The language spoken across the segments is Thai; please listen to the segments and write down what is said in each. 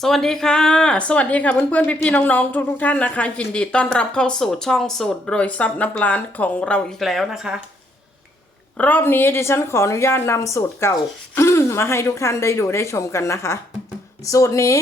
สวัสดีค่ะ สวัสดีค่ะเพื่อนๆพี่ๆน้องๆ ทุกๆท่านนะคะ ยินดีต้อนรับเข้าสู่ช่องสูตรโรยซับนับล้านของเราอีกแล้วนะคะ รอบนี้ดิฉันขออนุญาตนำสูตรเก่า มาให้ทุกท่านได้ดูได้ชมกันนะคะ สูตรนี้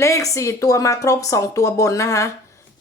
เลขสี่ตัวมาครบสองตัวบนนะคะ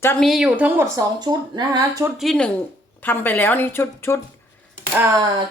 จะมีอยู่ทั้งหมดสองชุดนะคะ ชุดที่หนึ่งทำไปแล้วนี่ชุดชุด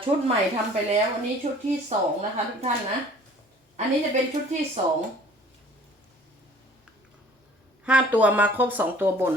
ชุดใหม่ทำไปแล้วอันนี้ชุดที่สองนะคะ ทุกท่านนะ อันนี้จะเป็นชุดที่สอง ห้าตัวมาครบสองตัวบน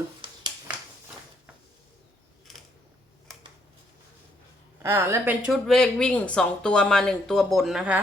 อ่า และเป็นชุดเวกวิ่งสองตัวมาหนึ่งตัวบนนะคะ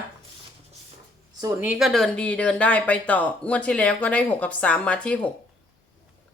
สูตรนี้ก็เดินดีเดินได้ไปต่องวดที่แล้วก็ได้หกกับสามมาที่หก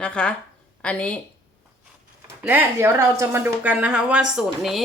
นะคะ อันนี้ และเดี๋ยวเราจะมาดูกันนะคะว่าสูตรนี้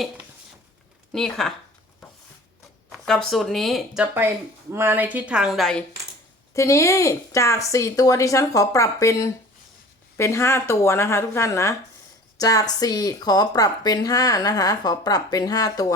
นี่ค่ะ กับสูตรนี้จะไปมาในทิศทางใด ทีนี้จากสี่ตัวดิฉันขอปรับเป็นเป็นห้าตัวนะคะ ทุกท่านนะ จากสี่ขอปรับเป็นห้านะคะ ขอปรับเป็นห้าตัว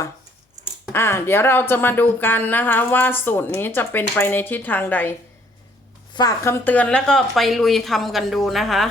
อ่า เดี๋ยวเราจะมาดูกันนะคะ ว่าสูตรนี้จะเป็นไปในทิศทางใด ฝากคำเตือนแล้วก็ไปลุยทำกันดูนะคะ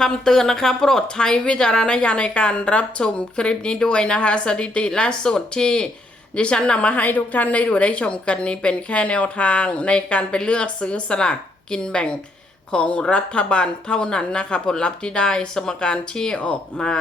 คำเตือนนะคะ โปรดใช้วิจารณญาณในการรับชมคลิปนี้ด้วยนะคะ สถิติและสูตรที่ ดิฉันนำมาให้ทุกท่านได้ดูได้ชมกันนี้เป็นแค่แนวทางในการไปเลือกซื้อสลากกินแบ่งของรัฐบาลเท่านั้นนะคะ ผลลัพธ์ที่ได้สมการที่ออกมา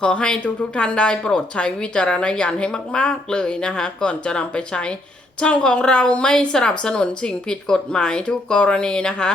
ขอให้ทุกๆทท่านได้โปรดใช้วิจารณญาณให้มาก ๆ เลยนะคะ ก่อนจะนำไปใช้ ช่องของเราไม่สนับสนุนสิ่งผิดกฎหมายทุกกรณีนะคะ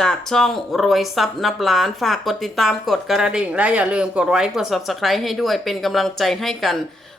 จากช่องรวยทรัพย์นับล้านฝากกดติดตามกดกระดิ่ง และอย่าลืมกดไลค์กด subscribe ให้ด้วยเป็นกำลังใจให้กัน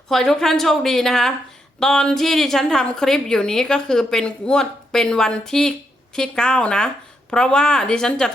ขอให้ทุกท่านโชคดีนะคะ ตอนที่ดิฉันทำคลิปอยู่นี้ก็คือเป็นงวดเป็นวันที่ที่เก้านะ เพราะว่าดิฉันจะ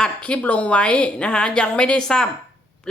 อัดคลิปลงไว้นะคะยังไม่ได้ทราบ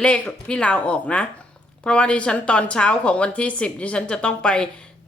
เลขพี่ลาวออกนะ เพราะว่าดิฉันตอนเช้าของวันที่สิบดิฉันจะต้องไป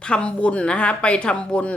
ทำบุญนะคะไปทำบุญ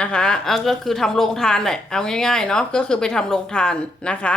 นะคะเออก็คือทำโรงทานแหละเอาง่ายๆเนาะก็คือไปทำโรงทานนะคะ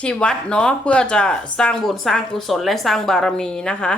ที่วัดเนาะเพื่อจะสร้างบุญสร้างกุศลและสร้างบารมีนะคะ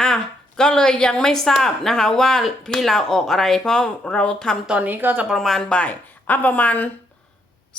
อะ ก็เลยยังไม่ทราบนะคะว่าพี่ลาวออกอะไร เพราะเราทำตอนนี้ก็จะประมาณบ่ายอะประมาณ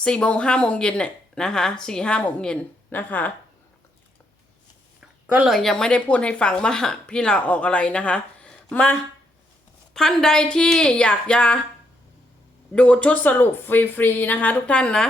สี่โมงห้าโมงเย็นเนี่ยนะคะสี่ห้าโมงเย็นนะคะ ก็เลยยังไม่ได้พูดให้ฟังว่าพี่ลาวออกอะไรนะคะ มาท่านใดที่อยากจะดูชุดสรุปฟรีๆนะคะ ทุกท่านนะ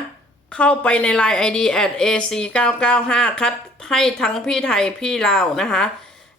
เข้าไปใน Line ID at ac 9 9 5คัดให้ทั้งพี่ไทยพี่ลาวนะคะ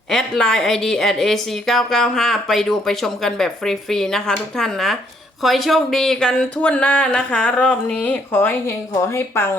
แอดไลน์ ID at ac 9 9 5ไปดูไปชมกันแบบฟรีๆนะคะ ทุกท่านนะ ขอให้โชคดีกันทั่วหน้านะคะ รอบนี้ขอให้เฮงขอให้ปัง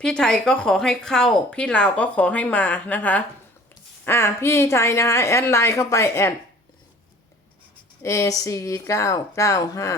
พี่ไทยก็ขอให้เข้า พี่ลาวก็ขอให้มานะคะ อะพี่ไทยนะคะ แอดไลน์เข้าไปแอด ac เก้าเก้าห้า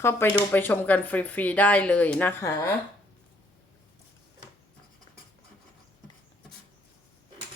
เข้าไปดูไปชมกันฟรีๆได้เลยนะคะ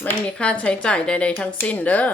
ไม่มีค่าใช้จ่ายใด ๆ ทั้งสิ้นเด้อ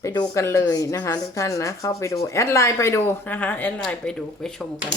ไปดูกันเลยนะคะ ทุกท่านนะ เข้าไปดูแอดไลน์ไปดูนะคะแอดไลน์ไปดูไปชมกัน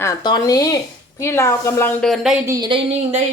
อ่าตอนนี้พี่ลาวกำลังเดินได้ดีได้นิ่งได้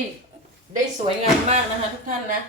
ได้สวยงามมากนะคะ ทุกท่านนะ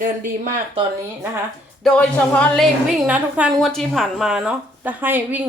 เดินดีมากตอนนี้นะคะ โดยเฉพาะเลขวิ่งนะทุกท่านงวดที่ผ่านมาเนาะจะให้วิ่ง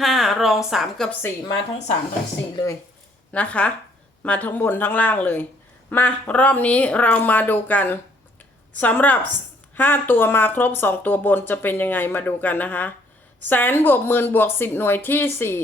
ห้ารองสามกับสี่มาทั้งสามทั้งสี่เลยนะคะ มาทั้งบนทั้งล่างเลย มารอบนี้เรามาดูกัน สำหรับห้าตัวมาครบสองตัวบนจะเป็นยังไงมาดูกันนะคะ แสนบวกหมื่นบวกสิบหน่วยที่สี่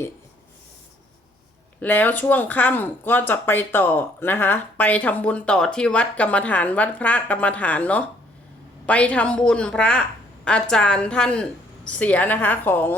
แล้วช่วงค่ำก็จะไปต่อนะคะ ไปทำบุญต่อที่วัดกรรมฐานวัดพระกรรมฐานเนาะไปทำบุญพระอาจารย์ท่านเสียนะคะของ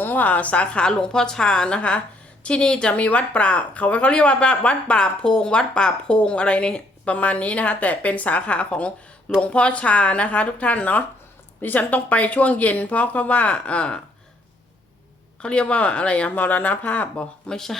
สาขาหลวงพ่อชานะคะ ที่นี่จะมีวัดป่าเขาเขาเรียกว่าวัดป่าโพง วัดป่าโพงอะไรนี่ประมาณนี้นะคะ แต่เป็นสาขาของ หลวงพ่อชานะคะ ทุกท่านเนาะดิฉันต้องไปช่วงเย็น เพราะเขาว่าอ่าเขาเรียกว่าอะไรอะมรณภาพบอกไม่ใช่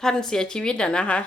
ท่านเสียชีวิตอะนะคะ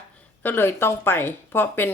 ก็เลยต้องไป เพราะเป็น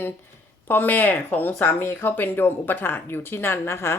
พ่อแม่ของสามีเขาเป็นโยมอุปถากอยู่ที่นั่นนะคะ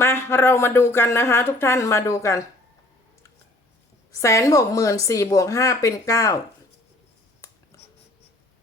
มาเรามาดูกันนะคะ ทุกท่านมาดูกัน แสนบวกหมื่นสี่บวกห้าเป็นเก้า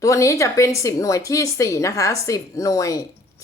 ตัวนี้จะเป็น 10 หน่วยที่ 4 นะคะ 10 หน่วย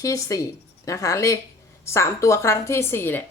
ที่ 4 นะคะ เลข 3 ตัวครั้งที่ 4 แหละ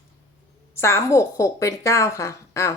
3บวก6เป็น 9 ค่ะ อ้าว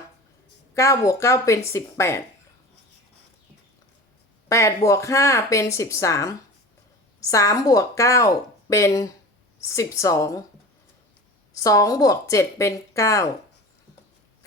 9บวก9เป็น 18 8บวก5เป็น 13 3บวก9เป็น 12 2บวก7เป็น 9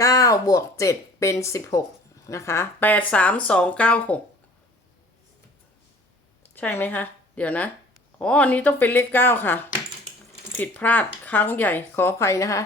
9บวก7เป็น 16 นะคะ 8 3 2 9 6 ใช่ไหมคะ เดี๋ยวนะอ๋ออันนี้ต้องเป็นเลขเก้าค่ะ ผิดพลาดครั้งใหญ่ขออภัยนะคะ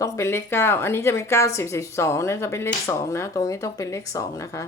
ต้องเป็นเลขเก้าอันนี้จะเป็นเก้าสิบสิบสองนี่จะเป็นเลขสองนะ ตรงนี้ต้องเป็นเลขสองนะคะ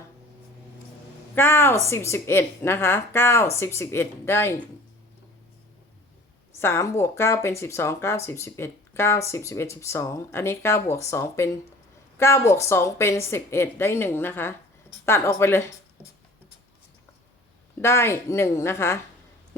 เก้าสิบสิบเอ็ดนะคะเก้าสิบสิบเอ็ดได้สามบวกเก้าเป็นสิบสองเก้าสิบสิบเอ็ดเก้าสิบสิบเอ็ดสิบสองอันนี้เก้าบวกสองเป็นเก้าบวกสองเป็นสิบเอ็ดได้หนึ่งนะคะ ตัดออกไปเลย ได้หนึ่งนะคะ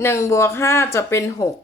หนึ่งบวกห้าจะเป็นหก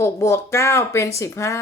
หกบวกเก้าเป็นสิบห้า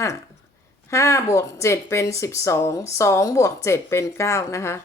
ห้าบวกเจ็ดเป็นสิบสองสองบวกเจ็ดเป็นเก้านะคะ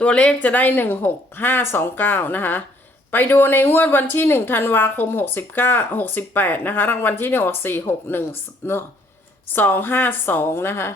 ตัวเลขจะได้หนึ่งหกห้าสองเก้านะคะ ไปดูในงวดวันที่หนึ่งธันวาคมหกสิบเก้าหกสิบแปดนะคะ รางวัลที่หนึ่งออกสี่หกหนึ่งสองห้าสองนะคะ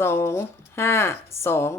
สองห้าสอง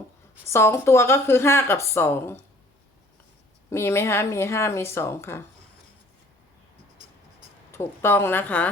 สองตัวก็คือห้ากับสอง มีไหมคะ มีห้ามีสองค่ะ ถูกต้องนะคะ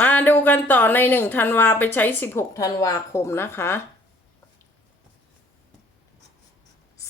มาดูกันต่อในหนึ่งธันวาไปใช้สิบหกธันวาคมนะคะ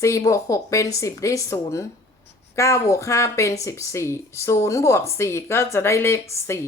สี่บวกหกเป็นสิบได้ศูนย์เก้าบวกห้าเป็นสิบสี่ศูนย์บวกสี่ก็จะได้เลขสี่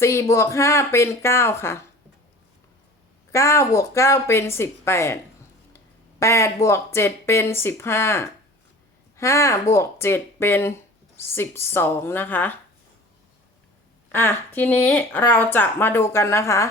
สี่บวกห้าเป็นเก้าค่ะเก้าบวกเก้าเป็นสิบแปด แปดบวกเจ็ดเป็นสิบห้าห้าบวกเจ็ดเป็นสิบสองนะคะอะทีนี้เราจะมาดูกันนะคะ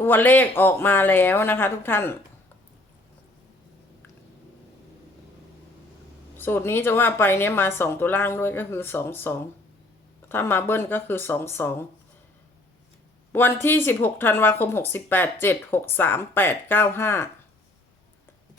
ตัวเลขออกมาแล้วนะคะทุกท่าน สูตรนี้จะว่าไปเนี่ยมาสองตัวล่างด้วยก็คือสองสองถ้ามาเบิ้ลก็คือสองสองวันที่สิบหกธันวาคมหกสิบแปดเจ็ดหกสามแปดเก้าห้า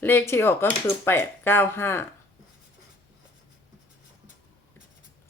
เลขที่ออกก็คือแปดเก้าห้า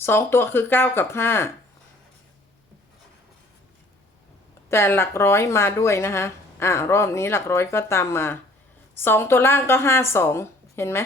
สองตัวคือเก้ากับห้าแต่หลักร้อยมาด้วยนะคะอ่ารอบนี้หลักร้อยก็ตามมาสองตัวล่างก็ห้าสองเห็นไหม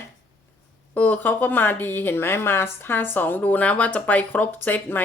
เออเขาก็มาดีเห็นไหมมาห้าสองดูนะว่าจะไปครบเซตไหม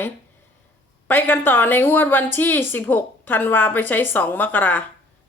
ไปกันต่อในงวดวันที่สิบหกธันวาไปใช้สองมกรา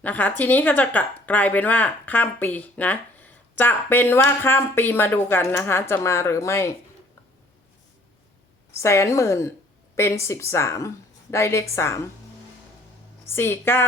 นะคะ ทีนี้ก็จะกลายเป็นว่าข้ามปีนะ จะเป็นว่าข้ามปีมาดูกันนะคะ จะมาหรือไม่ แสนหมื่นเป็นสิบสามได้เลขสามสี่เก้า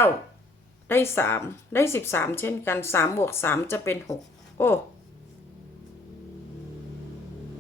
ได้สามได้สิบสามเช่นกันสามบวกสามจะเป็นหกโอ้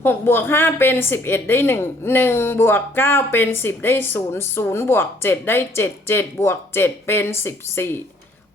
หกบวกห้าเป็นสิบเอ็ดได้หนึ่งหนึ่งบวกเก้าเป็นสิบได้ศูนย์ศูนย์บวกเจ็ดได้เจ็ดเจ็ดบวกเจ็ดเป็นสิบสี่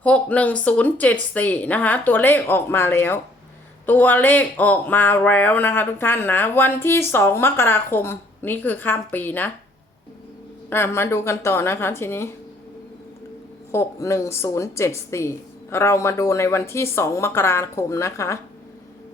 หกหนึ่งศูนย์เจ็ดสี่นะคะ ตัวเลขออกมาแล้ว ตัวเลขออกมาแล้วนะคะ ทุกท่านนะ วันที่สองมกราคมนี่คือข้ามปีนะอะมาดูกันต่อนะคะทีนี้หกหนึ่งศูนย์เจ็ดสี่เรามาดูในวันที่สองมกราคมนะคะ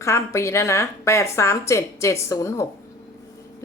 ข้ามปีแล้วนะแปดสามเจ็ดเจ็ดศูนย์หก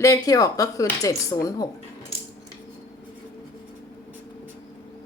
เลขที่ออกก็คือเจ็ดศูนย์หก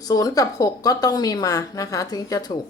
ศูนย์กับหกก็ต้องมีมานะคะ ถึงจะถูก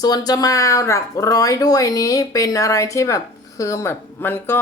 ส่วนจะมาหลักร้อยด้วยนี้เป็นอะไรที่แบบคือแบบมันก็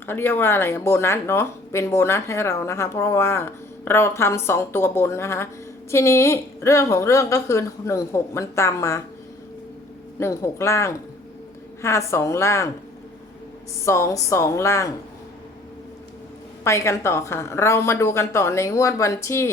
เขาเรียกว่าอะไรโบนัสเนาะเป็นโบนัสให้เรานะคะ เพราะว่าเราทำสองตัวบนนะคะ ทีนี้เรื่องของเรื่องก็คือหนึ่งหกมันตามมาหนึ่งหกล่างห้าสองล่างสองสองล่าง ไปกันต่อค่ะ เรามาดูกันต่อในงวดวันที่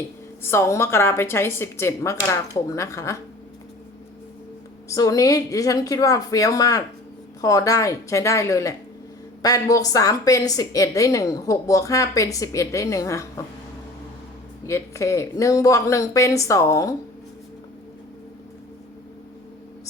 สองมกราไปใช้สิบเจ็ดมกราคมนะคะ สูตรนี้ดิฉันคิดว่าเฟี้ยวมากพอได้ใช้ได้เลยแหละแปดบวกสามเป็นสิบเอ็ดได้หนึ่งหกบวกห้าเป็นสิบเอ็ดได้หนึ่งค่ะเย็ดเคหนึ่งบวกหนึ่งเป็นสอง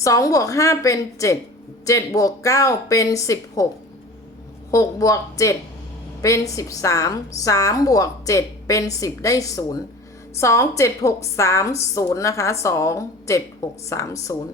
สองบวกห้าเป็นเจ็ดเจ็ดบวกเก้าเป็นสิบหกหกบวกเจ็ดเป็นสิบสามสามบวกเจ็ดเป็นสิบได้ศูนย์สองเจ็ดหกสามศูนย์นะคะสองเจ็ดหกสามศูนย์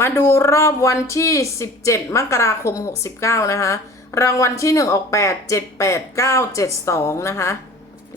มาดูรอบวันที่สิบเจ็ดมกราคมหกสิบเก้านะคะ รางวัลที่หนึ่งออกแปดเจ็ดแปดเก้าเจ็ดสองนะคะ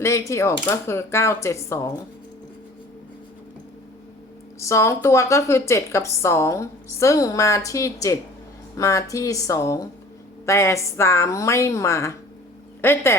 เลขที่ออกก็คือเก้าเจ็ดสองสองตัวก็คือเจ็ดกับสองซึ่งมาที่เจ็ดมาที่สองแต่สามไม่มา เอ้ยแต่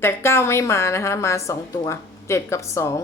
แต่เก้าไม่มานะคะ มาสองตัวเจ็ดกับสอง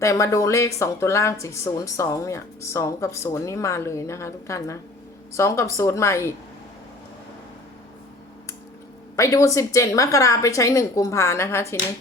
แต่มาดูเลขสองตัวล่างสิศูนย์สองเนี่ยสองกับศูนย์นี่มาเลยนะคะ ทุกท่านนะสองกับศูนย์มาอีก ไปดูสิบเจ็ดมกราไปใช้หนึ่งกุมภานะคะ ทีนี้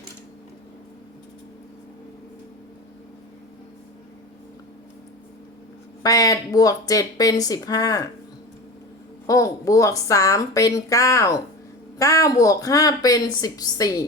แปดบวกเจ็ดเป็นสิบห้าหกบวกสามเป็นเก้าเก้าบวกห้าเป็นสิบสี่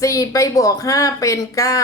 สี่ไปบวกห้าเป็นเก้า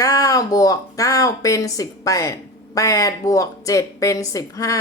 เก้าบวกเก้าเป็นสิบแปดแปดบวกเจ็ดเป็นสิบห้า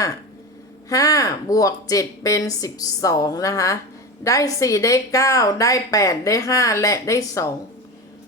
ห้าบวกเจ็ดเป็นสิบสองนะคะ ได้สี่ได้เก้าได้แปดได้ห้าและได้สอง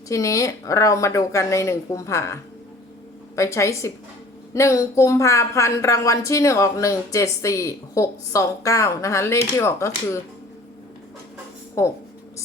ทีนี้เรามาดูกันในหนึ่งกุมภาไปใช้สิบหนึ่งกุมภาพันธ์รางวัลที่หนึ่งออกหนึ่งเจ็ดสี่หกสองเก้านะคะ เลขที่ออกก็คือหก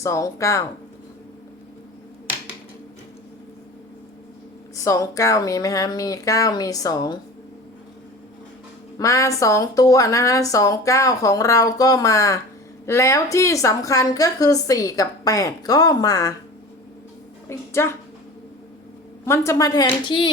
สองเก้า สองเก้ามีไหมฮะ มีเก้ามีสองมาสองตัวนะคะสองเก้าของเราก็มา แล้วที่สำคัญก็คือสี่กับแปดก็มาไอ้จ้ะมันจะมาแทนที่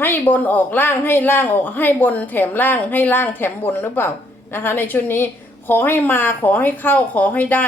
ให้บนออกล่างให้ล่างออก ให้บนแถมล่างให้ล่างแถมบนหรือเปล่านะคะ ในชุดนี้ขอให้มาขอให้เข้าขอให้ได้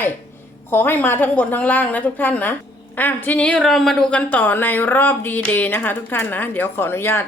ขอให้มาทั้งบนทั้งล่างนะทุกท่านนะ อะทีนี้เรามาดูกันต่อในรอบดีเดย์นะคะ ทุกท่านนะ เดี๋ยวขออนุญาต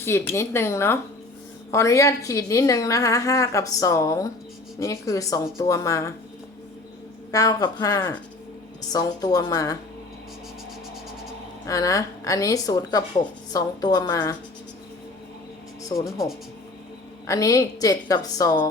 ขีดนิดนึงเนาะขออนุญาตขีดนิดนึงนะคะห้ากับสองนี่คือสองตัวมาเก้ากับห้าสองตัวมาอ่านะ อันนี้ศูนย์กับหกสองตัวมาศูนย์หกอันนี้เจ็ดกับสอง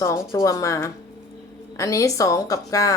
สองตัวมา อันนี้สองกับเก้า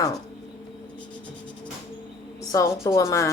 สองตัวมา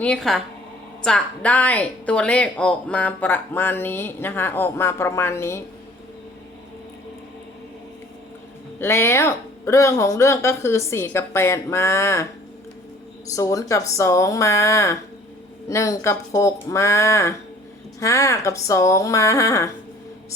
นี่ค่ะ จะได้ตัวเลขออกมาประมาณนี้นะคะ ออกมาประมาณนี้ แล้วเรื่องของเรื่องก็คือสี่กับแปดมาศูนย์กับสองมาหนึ่งกับหกมาห้ากับสองมา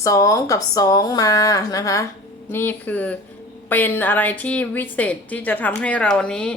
สองกับสองมานะคะ นี่คือเป็นอะไรที่วิเศษที่จะทำให้เรานี้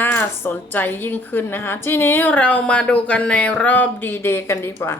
น่าสนใจยิ่งขึ้นนะคะ ทีนี้เรามาดูกันในรอบดีเดย์กันดีกว่า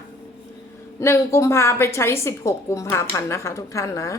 หนึ่งกุมภาไปใช้สิบหกกุมภาพันธ์นะคะ ทุกท่านนะ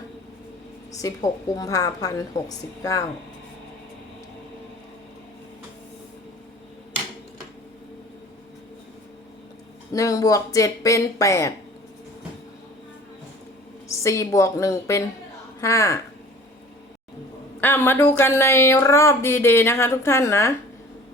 สิบหกกุมภาพันธ์หกสิบเก้าหนึ่งบวกเจ็ดเป็นแปดสี่บวกหนึ่งเป็นห้า อะมาดูกันในรอบดีเดย์นะคะ ทุกท่านนะ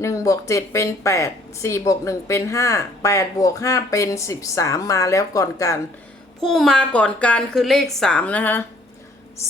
หนึ่งบวกเจ็ดเป็นแปดสี่บวกหนึ่งเป็นห้าแปดบวกห้าเป็นสิบสามมาแล้วก่อนกัน ผู้มาก่อนการคือเลขสามนะคะ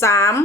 สาม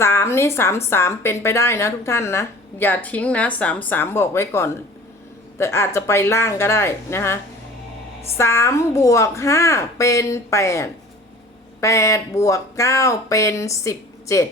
สามนี่สามสามเป็นไปได้นะทุกท่านนะ อย่าทิ้งนะสามสามบอกไว้ก่อน แต่อาจจะไปล่างก็ได้นะคะสามบวกห้าเป็นแปดแปดบวกเก้าเป็นสิบเจ็ด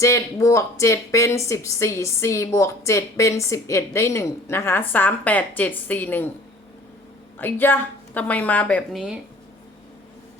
เจ็ดบวกเจ็ดเป็นสิบสี่สี่บวกเจ็ดเป็นสิบเอ็ดได้หนึ่งนะคะสามแปดเจ็ดสี่หนึ่งไอ้ยะทำไมมาแบบนี้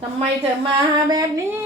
ทำไมเธอมาแบบนี้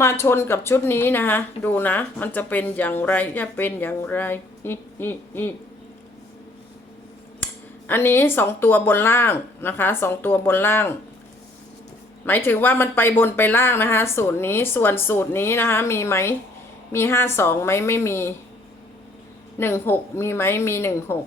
มาชนกับชุดนี้นะคะดูนะ มันจะเป็นอย่างไรจะเป็นอย่างไรอันนี้สองตัวบนล่างนะคะสองตัวบนล่าง หมายถึงว่ามันไปบนไปล่างนะคะ สูตรนี้ส่วนสูตรนี้นะคะ มีไหมมีห้าสองไหมไม่มีหนึ่งหกมีไหมมีหนึ่งหก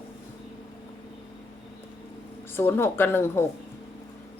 ศูนย์หกกับหนึ่งหก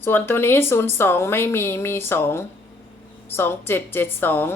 ส่วนตัวนี้ศูนย์สองไม่มีมีสองสองเจ็ดเจ็ดสอง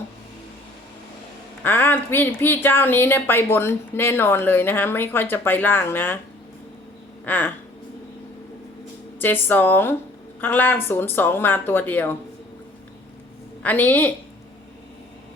อ่าพี่พี่เจ้านี้เนี่ยไปบนแน่นอนเลยนะคะ ไม่ค่อยจะไปล่างนะ อะเจ็ดสอง ข้างล่างศูนย์สองมาตัวเดียว อันนี้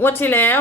งวดที่แล้ว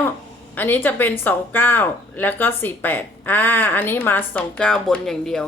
อันนี้จะเป็นสองเก้าแล้วก็สี่แปดอ่า อันนี้มาสองเก้าบนอย่างเดียว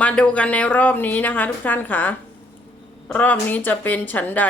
มาดูกันในรอบนี้นะคะ ทุกท่านคะรอบนี้จะเป็นฉันใด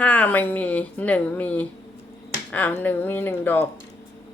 ห้าไม่มีหนึ่งมีอ่าหนึ่งมีหนึ่งดอก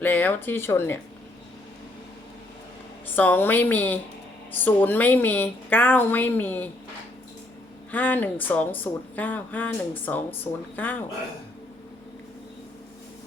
แล้วที่ชนเนี่ยสองไม่มีศูนย์ไม่มีเก้าไม่มี ห้าหนึ่งสองศูนย์เก้าห้าหนึ่งสองศูนย์เก้า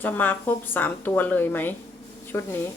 จะมาครบสามตัวเลยไหม ชุดนี้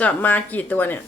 จะมากี่ตัวเนี่ย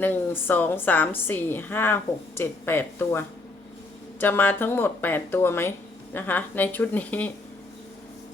หนึ่งสองสามสี่ห้าหกเจ็ดแปดตัว จะมาทั้งหมดแปดตัวไหมนะคะ ในชุดนี้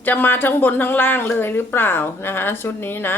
จะมาทั้งบนทั้งล่างเลยหรือเปล่านะคะ ชุดนี้นะ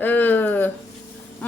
เออ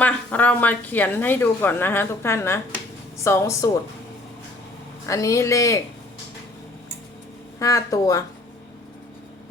มาเรามาเขียนให้ดูก่อนนะคะทุกท่านนะ สองสูตร อันนี้เลขห้าตัว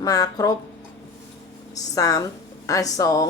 มาครบสามอะสอง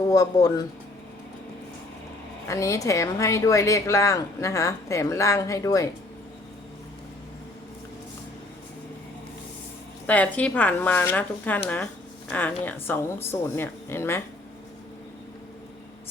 ตัวบน อันนี้แถมให้ด้วยเลขล่างนะคะ แถมล่างให้ด้วย แต่ที่ผ่านมานะทุกท่านนะ อ่าเนี่ยสองสูตรเนี่ย เห็นไหม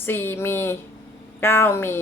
สี่มีเก้ามี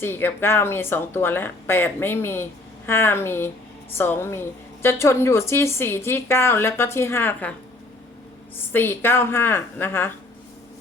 สี่กับเก้ามีสองตัวแล้วแปดไม่มีห้ามีสองมี จะชนอยู่ที่สี่ที่เก้าแล้วก็ที่ห้าค่ะสี่เก้าห้านะคะ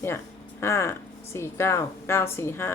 เนี่ยห้าสี่เก้าเก้าสี่ห้า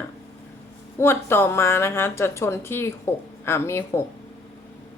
งวดต่อมานะคะ จะชนที่หกอะมีหก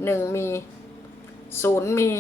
หนึ่งมีศูนย์มี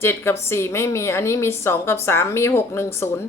เจ็ดกับสี่ไม่มี อันนี้มีสองกับสามมีหกหนึ่งศูนย์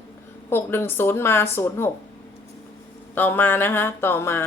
หกหนึ่งศูนย์มาศูนย์หกต่อมานะคะ ต่อมา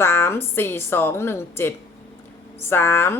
สามสี่สองหนึ่งเจ็ดสาม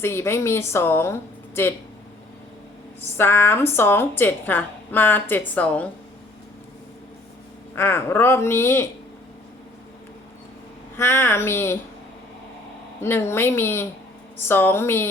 สี่ไม่มีสองเจ็ดสามสองเจ็ดค่ะ มาเจ็ดสองอ่ารอบนี้ห้ามีหนึ่งไม่มีสองมี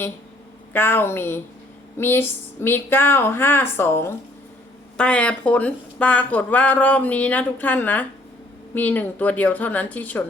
เก้ามีมีมีเก้าห้าสองแต่ผลปรากฏว่ารอบนี้นะทุกท่านนะ มีหนึ่งตัวเดียวเท่านั้นที่ชน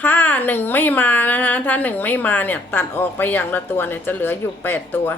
ถ้าหนึ่งไม่มานะฮะถ้าหนึ่งไม่มาเนี่ย ตัดออกไปอย่างละตัวเนี่ยจะเหลืออยู่แปดตัว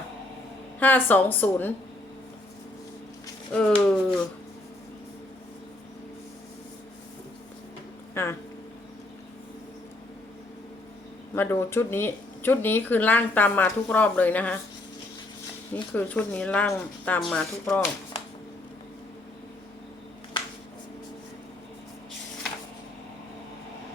ห้าสองศูนย์เอออะมาดูชุดนี้ ชุดนี้คือล่างตามมาทุกรอบเลยนะคะ นี่คือชุดนี้ล่างตามมาทุกรอบ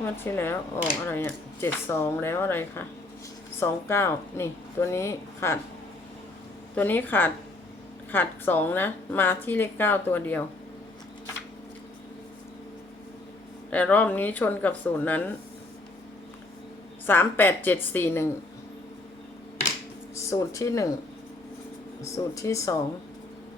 งวันที่แล้วออกอะไรเนี่ยเจ็ดสองแล้วอะไรคะสองเก้านี่ ตัวนี้ขาด ตัวนี้ขาดขาดสองนะ มาที่เลขเก้าตัวเดียว แต่รอบนี้ชนกับสูตรนั้นสามแปดเจ็ดสี่หนึ่งสูตรที่หนึ่งสูตรที่สอง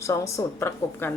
สองสูตรประกบกัน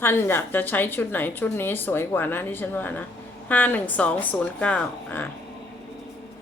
ท่านอยากจะใช้ชุดไหนชุดนี้สวยกว่านะที่ฉันว่านะ ห้าหนึ่งสองศูนย์เก้าอะ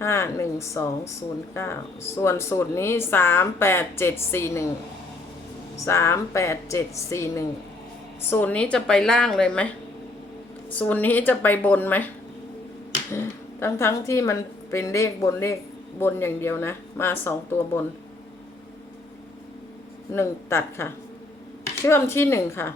ห้าหนึ่งสองศูนย์เก้าส่วนสูตรนี้สามแปดเจ็ดสี่หนึ่งสามแปดเจ็ดสี่หนึ่งสูตรนี้จะไปล่างเลยไหมสูตรนี้จะไปบนไหมทั้งทั้งที่มันเป็นเลขบนเลขบนอย่างเดียวนะ มาสองตัวบนหนึ่งตัดค่ะ เชื่อมที่หนึ่งค่ะ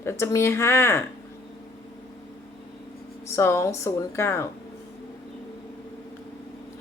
แต่จะมีห้า สองศูนย์เก้า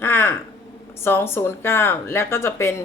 ห้าสองศูนย์เก้าแล้วก็จะเป็น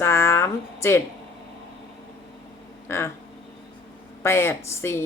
สามเจ็ดอะแปดสี่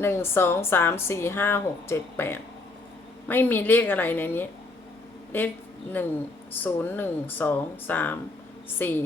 หนึ่งสองสามสี่ห้าหกเจ็ดแปดไม่มีเลขอะไรในนี้ เลขหนึ่งศูนย์หนึ่งสองสามสี่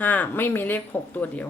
ห้าไม่มีเลขหกตัวเดียว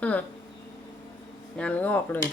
เออ งานงอกเลย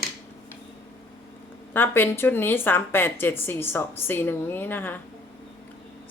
ถ้าเป็นชุดนี้สามแปดเจ็ดสี่สองสี่หนึ่งนี้นะคะ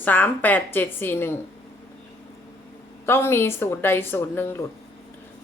สามแปดเจ็ดสี่หนึ่งต้องมีสูตรใดสูตรหนึ่งหลุด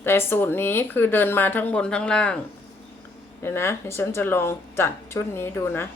แต่สูตรนี้คือเดินมาทั้งบนทั้งล่าง เดี๋ยวนะดี๋ยวฉันจะลองจัดชุดนี้ดูนะ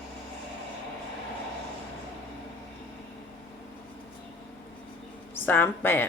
สามแปด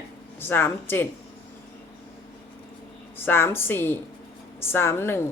สามเจ็ดสามสี่สามหนึ่ง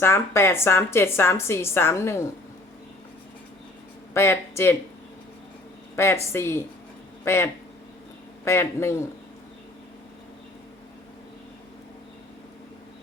สามแปดสามเจ็ดสามสี่สามหนึ่งแปดเจ็ดแปดสี่แปดแปดหนึ่ง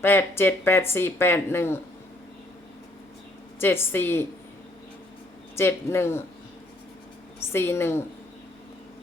แปดเจ็ดแปดสี่แปดหนึ่งเจ็ดสี่เจ็ดหนึ่งสี่หนึ่ง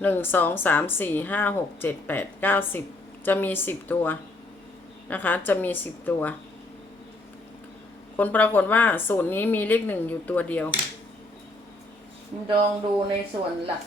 หนึ่งสองสามสี่ห้าหกเจ็ดแปดเก้าสิบจะมีสิบตัวนะคะ จะมีสิบตัว ลปรากฏว่าสูตรนี้มีเลขหนึ่งอยู่ตัวเดียวลองดูในส่วนหลัก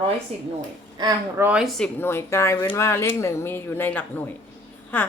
ร้อยสิบหน่วย อะร้อยสิบหน่วยกลายเป็นว่าเลขหนึ่งมีอยู่ในหลักหน่วย ค่ะ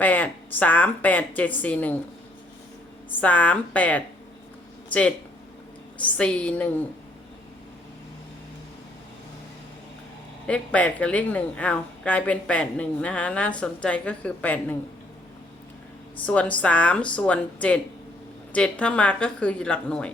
แปดสามแปดเจ็ดสี่หนึ่งสามแปดเจ็ดสี่หนึ่ง เลขแปดกับเลขหนึ่งอ้ากลายเป็นแปดหนึ่งนะคะ น่าสนใจก็คือแปดหนึ่งส่วนสามส่วนเจ็ดเจ็ดถ้ามาก็คือหลักหน่วย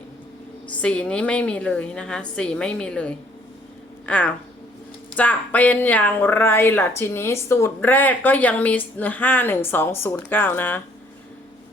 สี่นี้ไม่มีเลยนะคะสี่ไม่มีเลยอ้าวจะเป็นอย่างไรล่ะทีนี้สูตรแรกก็ยังมีห้าหนึ่งสองศูนย์เก้านะ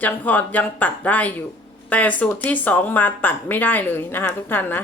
จังพอยังตัดได้อยู่ แต่สูตรที่สองมาตัดไม่ได้เลยนะคะทุกท่านนะ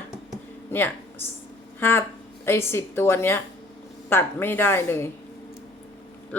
เนี่ยห้าไอสิบตัวเนี้ย ตัดไม่ได้เลย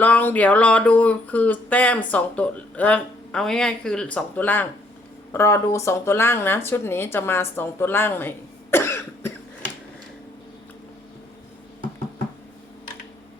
ลองเดี๋ยวรอดูคือแต้มสองตัว เออเอาง่ายๆคือสองตัวล่าง รอดูสองตัวล่างนะ ชุดนี้จะมาสองตัวล่างไหม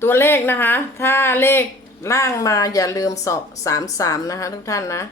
ตัวเลขนะคะ ถ้าเลขล่างมาอย่าลืมสอบสามสามนะคะ ทุกท่านนะ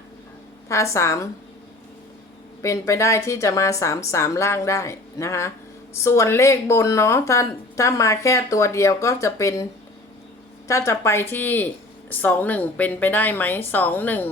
ถ้าสามเป็นไปได้ที่จะมาสามสามล่างได้นะคะ ส่วนเลขบนเนาะถ้าถ้ามาแค่ตัวเดียวก็จะเป็น ถ้าจะไปที่สองหนึ่งเป็นไปได้ไหมสองหนึ่ง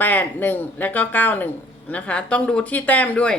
แปดหนึ่งแล้วก็เก้าหนึ่งนะคะ ต้องดูที่แต้มด้วย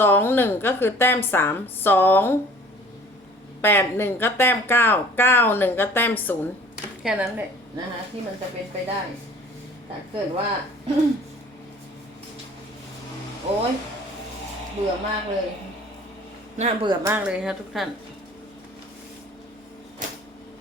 สองหนึ่งก็คือแต้มสามสองแปดหนึ่งก็แต้มเก้าเก้าหนึ่งก็แต้มศูนย์แค่นั้นแหละนะคะที่มันจะเป็นไปได้ถ้าเกิดว่า โอ้ย บื่อมากเลยน่าเบื่อมากเลยครับทุกท่าน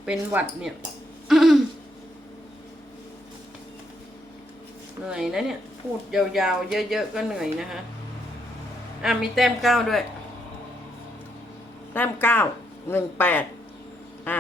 เป็นหวัดเนี่ยเหนื่อยนะเนี่ย พูดยาวๆ เยอะๆ ก็เหนื่อยนะคะอะมีแต้มเก้าด้วย แต้มเก้าหนึ่งแปดอะ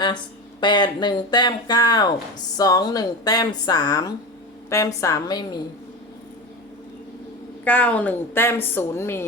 อะ แปดหนึ่งแต้มเก้าสองหนึ่งแต้มสามแต้มสามไม่มีเก้าหนึ่งแต้มศูนย์มี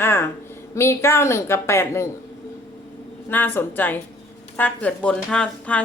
อ่า มีเก้าหนึ่งกับแปดหนึ่งน่าสนใจ ถ้าเกิดบนถ้าถ้า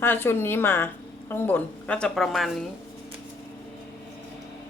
ถ้าชุดนี้มาข้างบนก็จะประมาณนี้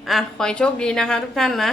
อะขอให้โชคดีนะคะทุกท่านนะ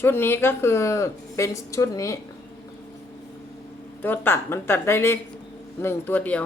ชุดนี้ก็คือเป็นชุดนี้ ตัวตัดมันตัดได้เลขหนึ่งตัวเดียว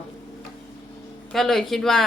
ก็เลยคิดว่า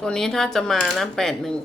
ตัวนี้ถ้าจะมานะแปดหนึ่ง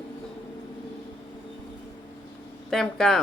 แต้มเก้า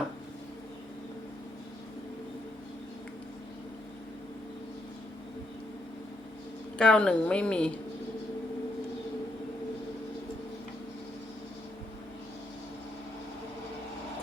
เก้าหนึ่งไม่มี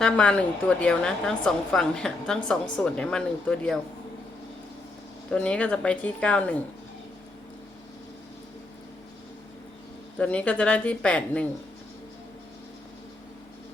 ถ้ามาหนึ่งตัวเดียวนะ ทั้งสองฝั่งเนี่ยทั้งสองสูตรเนี่ยมาหนึ่งตัวเดียว ตัวนี้ก็จะไปที่เก้าหนึ่งตัวนี้ก็จะได้ที่แปดหนึ่ง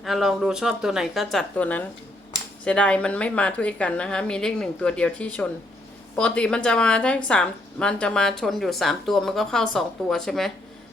อะลองดูชอบตัวไหนก็จัดตัวนั้น เสียดายมันไม่มาด้วยกันนะคะ มีเลขหนึ่งตัวเดียวที่ชน ปกติมันจะมาทั้งสามมันจะมาชนอยู่สามตัวมันก็เข้าสองตัวใช่ไหม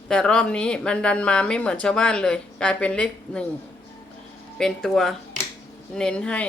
แต่รอบนี้มันดันมาไม่เหมือนชาวบ้านเลย กลายเป็นเลขหนึ่ง เป็นตัวเน้นให้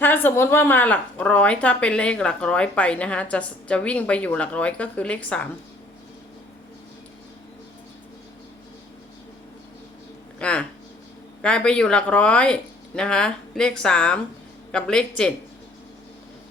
ถ้าสมมติว่ามาหลักร้อย ถ้าเป็นเลขหลักร้อยไปนะคะจะจะวิ่งไปอยู่หลักร้อยก็คือเลขสามอะกลายไปอยู่หลักร้อยนะคะเลขสามกับเลขเจ็ด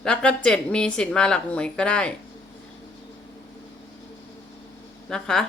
แล้วก็เจ็ดมีสิทธิ์มาหลักหน่วยก็ได้นะคะ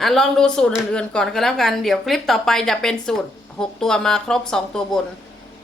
อะลองดูสูตรอื่นๆก่อนก็แล้วกัน เดี๋ยวคลิปต่อไปจะเป็นสูตร หกตัวมาครบสองตัวบน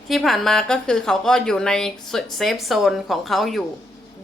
ที่ผ่านมาก็คือเขาก็อยู่ในเซฟโซนของเขาอยู่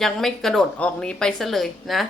ยังไม่กระโดดออกหนีไปซะเลยนะ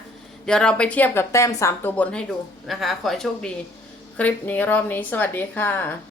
เดี๋ยวเราไปเทียบกับแต้มสามตัวบนให้ดูนะคะ ขอให้โชคดี คลิปนี้รอบนี้สวัสดีค่ะ